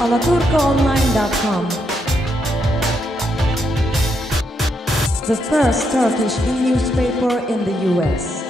Alaturkaonline.com The first Turkish e-newspaper in the US.